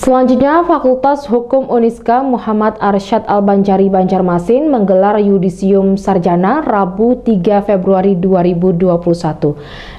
Selanjutnya, Fakultas Hukum Uniska Muhammad Arsyad Al-Banjari Banjarmasin menggelar Yudisium Sarjana Rabu 3 Februari 2021.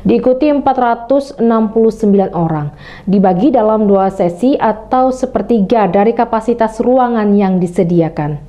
Diikuti 469 orang, dibagi dalam dua sesi atau sepertiga dari kapasitas ruangan yang disediakan.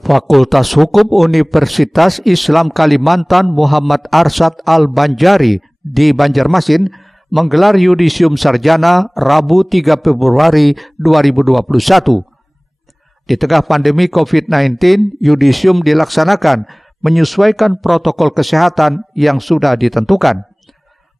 Fakultas Hukum Universitas Islam Kalimantan Muhammad Arsyad Al-Banjari di Banjarmasin menggelar yudisium sarjana Rabu 3 Februari 2021. Di tengah pandemi COVID-19, yudisium dilaksanakan menyesuaikan protokol kesehatan yang sudah ditentukan.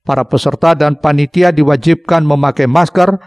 Para peserta dan panitia diwajibkan memakai masker,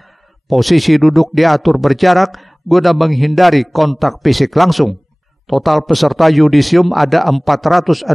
posisi duduk diatur berjarak guna menghindari kontak fisik langsung. Total peserta yudisium ada 469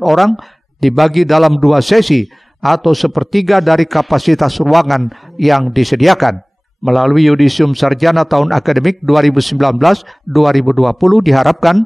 orang dibagi dalam dua sesi atau sepertiga dari kapasitas ruangan yang disediakan. Melalui Yudisium Sarjana tahun akademik 2019-2020 diharapkan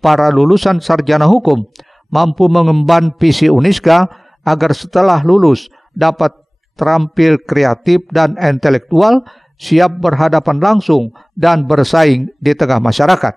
para lulusan sarjana hukum mampu mengemban visi Uniska agar setelah lulus dapat terampil kreatif dan intelektual, siap berhadapan langsung dan bersaing di tengah masyarakat.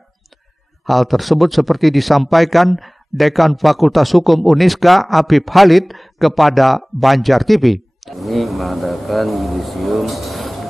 Hal tersebut seperti disampaikan Dekan Fakultas Hukum Uniska Apip Halid kepada Banjar TV. Ini mengadakan yudisium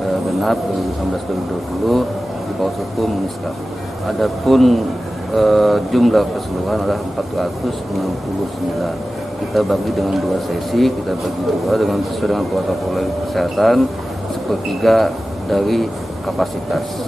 eh, genap 2019-2020 di Fakultas Hukum Uniska. Adapun eh, jumlah keseluruhan adalah 469. Kita bagi dengan dua sesi, kita bagi dua dengan sesuai dengan protokol kesehatan sepertiga dari kapasitas.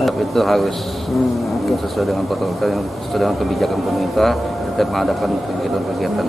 Tapi itu harus hmm, sesuai dengan protokol yang sesuai dengan kebijakan pemerintah tetap mengadakan kegiatan-kegiatan.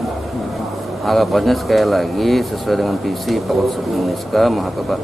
Harapannya sekali lagi sesuai dengan visi Pak Uniska mengapa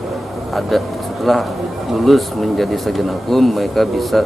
ada setelah lulus menjadi sarjana hukum mereka bisa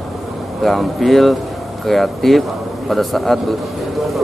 terampil kreatif pada saat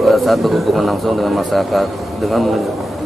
pada saat berhubungan langsung dengan masyarakat dengan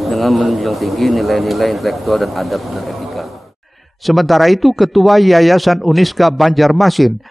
dengan menunjukkan tinggi nilai-nilai intelektual dan adab dan etika. Sementara itu Ketua Yayasan Uniska Banjarmasin,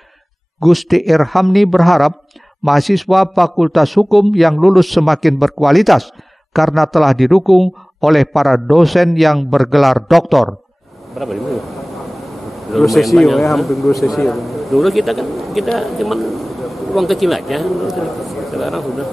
Gusti Irhamni berharap mahasiswa Fakultas Hukum yang lulus semakin berkualitas karena telah didukung oleh para dosen yang bergelar doktor. Berapa ini? Dua sesi ya, hampir dua sesi ya. Dulu kita kan kita cuma ruang kecil aja, sekarang sudah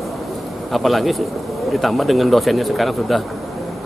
apalagi ditambah dengan dosennya sekarang sudah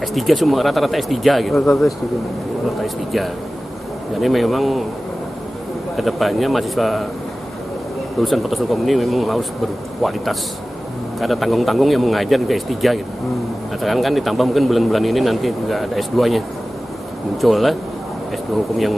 S3 semua rata-rata S3 gitu. Rata-rata S3. Rata S3 jadi memang ke depannya mahasiswa lulusan fakultas hukum ini memang harus berkualitas hmm. karena tanggung-tanggung yang mengajar juga S3 gitu hmm. nah sekarang kan ditambah mungkin bulan-bulan ini nanti juga ada S2 nya muncul lah S2 hukum yang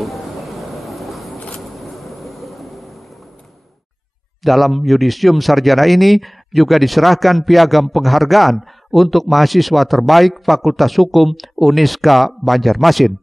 Dalam yudisium sarjana ini juga diserahkan piagam penghargaan untuk mahasiswa terbaik Fakultas Hukum Uniska Banjarmasin.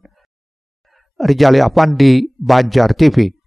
Rijali Apandi, Banjar TV.